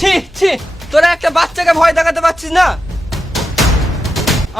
ছি ছি তোরা একটা বাচ্চাকে ভয় দেখাতে পারছিস না?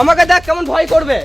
আমাকে দেখ কেমন ভয় করবে।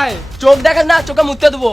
এই, চোখ দেখাস না চোখে মুততে দেবো।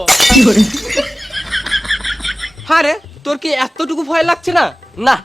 হ্যাঁ রে তোর কি এতটুকু ভয় লাগছে না? না।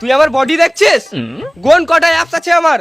তুই আমার বডি দেখছিস? গোন কটা অ্যাপস আছে আমার।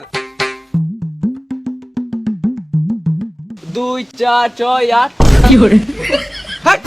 দুই চার ছয় আট। হাট,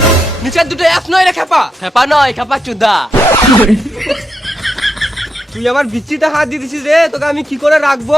নিচের দুটো অ্যাপস নয় রে খেপা খেপা নয় খেপা চুদা। তুই আমার বিচিটা হাত দিয়ে দিছিস রে তোকে আমি কি করে রাখব?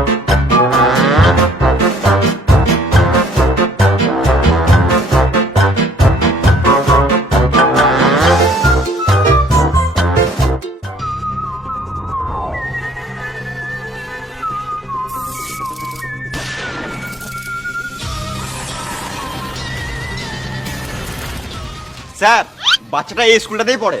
স্যার বাচ্চাটা এই স্কুলটাতেই পড়ে।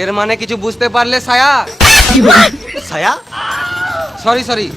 এর মানে কিছু বুঝতে পারলে ছায়া ছায়া সরি সরি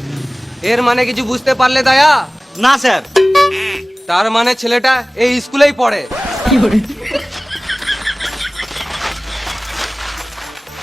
এর মানে কিছু বুঝতে পারলে দায়া? না স্যার। তার মানে ছেলেটা এই স্কুলেই পড়ে।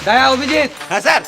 দায়া অভিজিৎ। হ্যাঁ স্যার।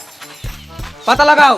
পাতা লাগাও।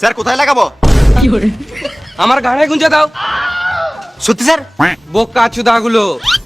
স্যার কোথায় লাগাবো? আমার গানে গুঞ্জে দাও। সত্যি স্যার? বোকা চুদাগুলো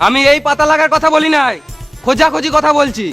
আমি এই পাতা লাগার কথা বলি নাই। খোঁজাখুঁজি কথা বলছি।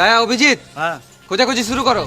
দায়া অভিজিৎ। হ্যাঁ। খোঁজাখুঁজি শুরু করো।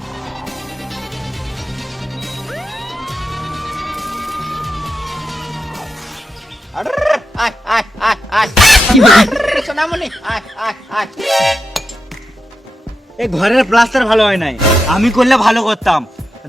এই ঘরের প্লাস্টার ভালো হয় নাই। আমি করলে ভালো করতাম।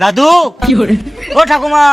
দাদু ও ঠাকুমা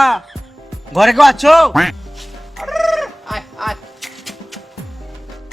ঘরে কেউ আছো?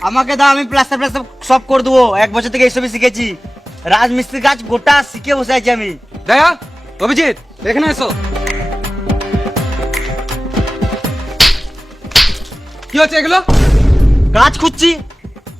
আমাকে দাও আমি প্লাস্টার প্লাস্টার সব করে দেবো। এক বছর থেকে এইসবই শিখেছি। রাজমিস্ত্রির কাজ গোটা শিখে বসে আছি আমি। দয়া অভিজিৎ এখানে এসো। কি হচ্ছে এগুলো? কাজ খুঁজছি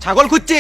ছাগল খুঁজছি।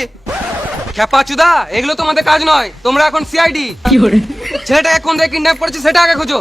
খেপা চুদা এগুলো তোমাদের কাজ নয় তোমরা এখন সিআইডি ছেলেটাকে কোন দিকে কিডন্যাপ করেছে সেটা আগে খোঁজো।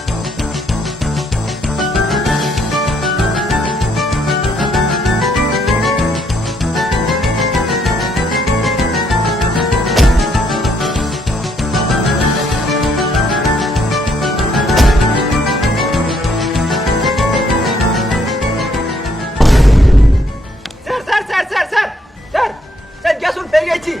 গ্যাসুন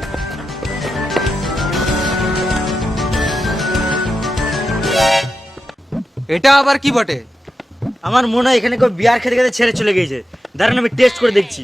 এটা আবার কি বটে? আমার মনে হয় এখানে কেউ বিয়ার খেতে খেতে ছেড়ে চলে গেছে দাঁড়ান আমি টেস্ট করে দেখছি।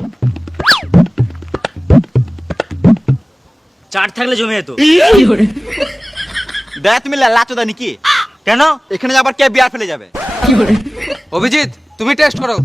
চাট থাকলে জমে যেত। দেখ তুমি লাচোদা নাকি? কেন? এখানে আবার কে বিয়ার ফেলে যাবে? অভিজিৎ তুমি টেস্ট করো।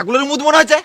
ছাগলের মুদ মনে হচ্ছে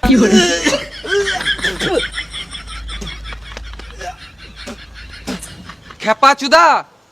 খেপা চুদা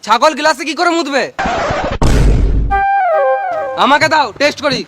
ছাগল গ্লাসে কি করে মুদবে? আমাকে দাও টেস্ট করি।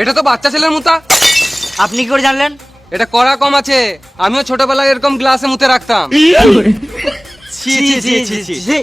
এটা তো বাচ্চা ছেলের মুতা। আপনি কি করে জানলেন? এটা কড়া কম আছে আমিও ছোটবেলায় এরকম গ্লাসে মুতে রাখতাম। ছি ছি। ছি ছি ছি ছি।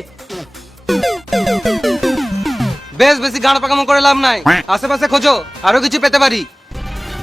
বেশ বেশি গাঁড় পাকামো করে লাভ নাই। আশেপাশে খোঁজো আরও কিছু পেতে পারি।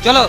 চলো।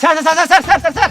Sir sir sir sir sir sir sir.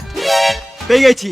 পেয়ে গেছি।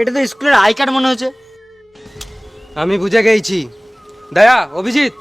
এটা তো স্কুলের আই কার্ড মনে হচ্ছে আমি বুঝে গেছি দয়া অভিজিৎ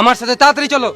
আমার সাথে তাড়াতাড়ি চলো।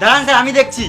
দাঁড়ান স্যার আমি দেখছি।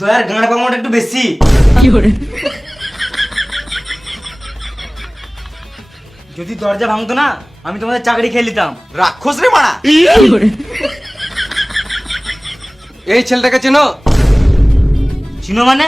দয়ার গাঁড় পামাটা একটু বেশি। যদি দরজা ভাঙতো না আমি তোমাদের চাকরি খেয়ে নিতাম। রাক্ষস রে মারা! এই ছেলেটাকে চেনো? চিনো মানে?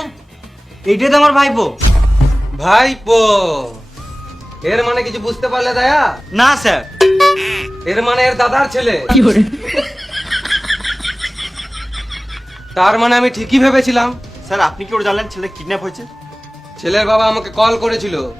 এইটাই তো আমার ভাইপো। ভাইপো! এর মানে কিছু বুঝতে পারলে দয়া? না স্যার। এর মানে এর দাদার ছেলে। তার মানে আমি ঠিকই ভেবেছিলাম। স্যার আপনি কি ওর জানলেন ছেলে কিডন্যাপ হয়েছে? ছেলের বাবা আমাকে কল করেছিল।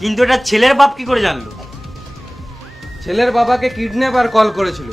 কিন্তু এটা ছেলের বাপ কি করে জানলো? ছেলের বাবাকে কিডন্যাপ আর কল করেছিল।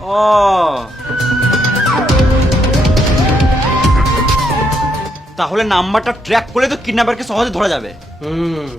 ও। তাহলে নাম্বারটা ট্র্যাক করলে তো কিডন্যাপারকে সহজে ধরা যাবে। হুম।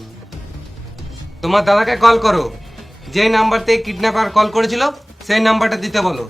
তোমার দাদাকে কল করো। যেই নাম্বার থেকে কিডন্যাপার কল করেছিল সেই নাম্বারটা দিতে বলো।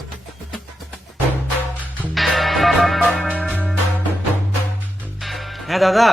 হ্যাঁ দাদা।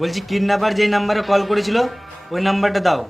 বলছি কিডন্যাপার যেই নাম্বারে কল করেছিল ওই নাম্বারটা দাও।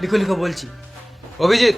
লিখো লিখো বলছি। অভিজিৎ।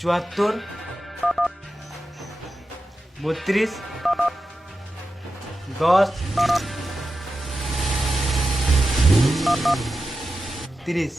চুয়াত্তর বত্রিশ দশ তিরিশ।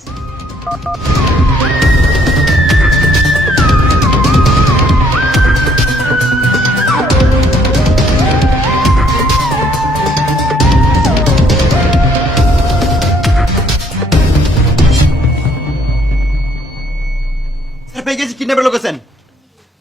কিডন্যাপের লোকেশন?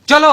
চলো।